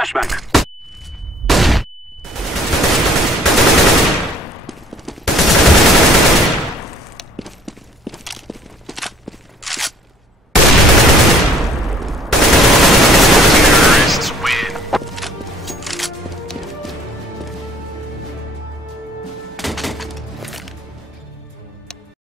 Flashback.